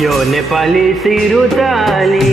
यो नेपाली सिरुताली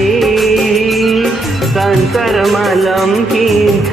संसारमा लम्किन्छ।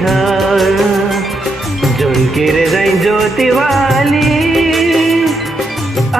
झुन्किरे झै ज्योतिवाली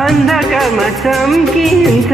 अन्धकारमा चम्किन्छ।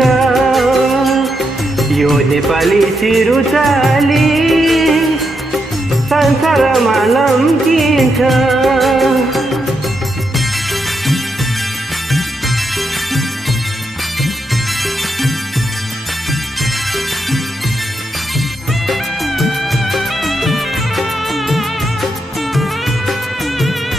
यो नेपाली सिरुताली संसारमा लम्किन्छ।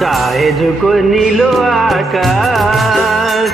चाहे झुको निलो आकाश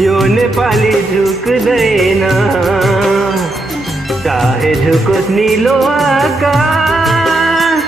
यो नेपाली झुक्दैन चाहे झुकोस् निलो आकाश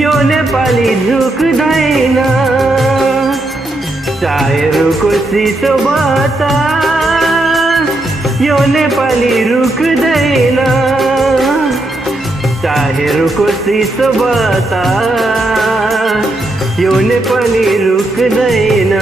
यो नेपाली झुक्दैन चाहे रुको सिसो बतास यो नेपाली रुक्दैन चाहे रुको सिसो बतास यो नेपाली रुक्दैन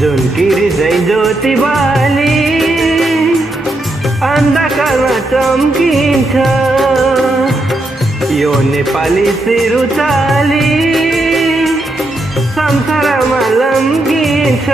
जुन किर्दै ज्योति बाली अन्धकारमा चम्किन्छ। यो नेपाली सिरुचाली संसारमा लम्किन्छ।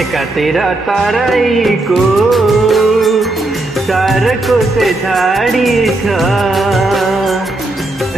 एकातिर तराईको चारको चाहिँ झाडी छ।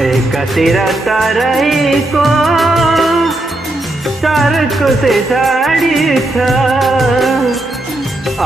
एकातिर तराईको चारको चाहिँ झाडी छ।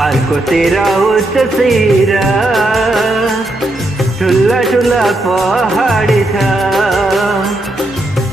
अर्कोतिर उच्च सिरा ठुला ठुला पहाडी छ।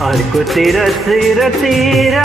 अर्कोतिर सिरतिर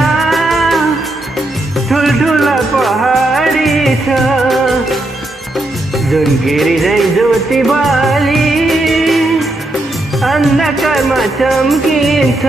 ठुल्ठुला पहाडी छ। जुन गिरी झै ज्योति बाली अन्धकारमा चम्किन्छ।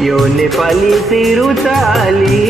यो नेपाली सिरुचाली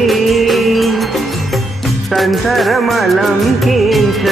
संसारमा लम्किन्छ।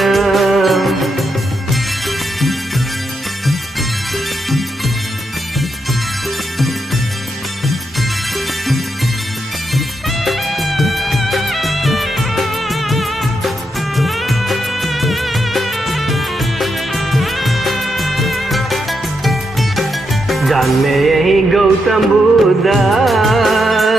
राजस्थान में यही गौतम बुद्ध,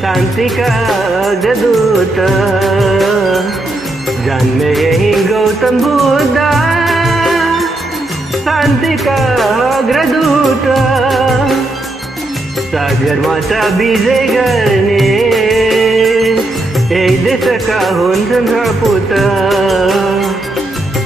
शांति का जदूत। जान में यही गौतम बुद्ध, शांति का अग्रदूत। सागर माता विजय गणे ए देश का हुन पुत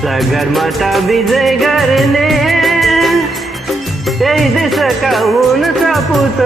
सागर माता विजय गणे देशका हुन सपुत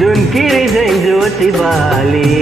जुन किरी झै ज्योति बाली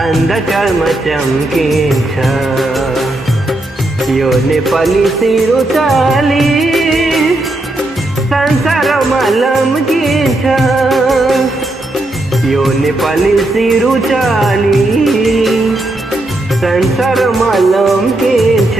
अन्धकारमा चम्किन्छ यो नेपाली सिरुचाली संसारमा लम्किन्छ यो नेपाली सिरुचाली संसारमा लम्किन्छ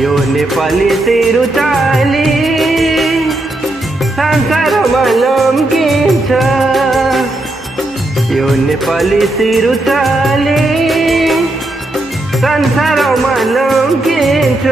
यो नेपाली सिरुचाली संसारमा लम्किन्छ यो नेपाली सिरुचाली संसारमा लम्किन्छ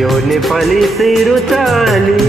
यो नेपाली सिरुचाली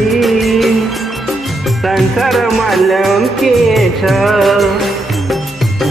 संसारमा लम्किन्छ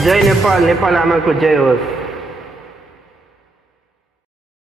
जय नेपाल नेपाल आमाको जय होस्।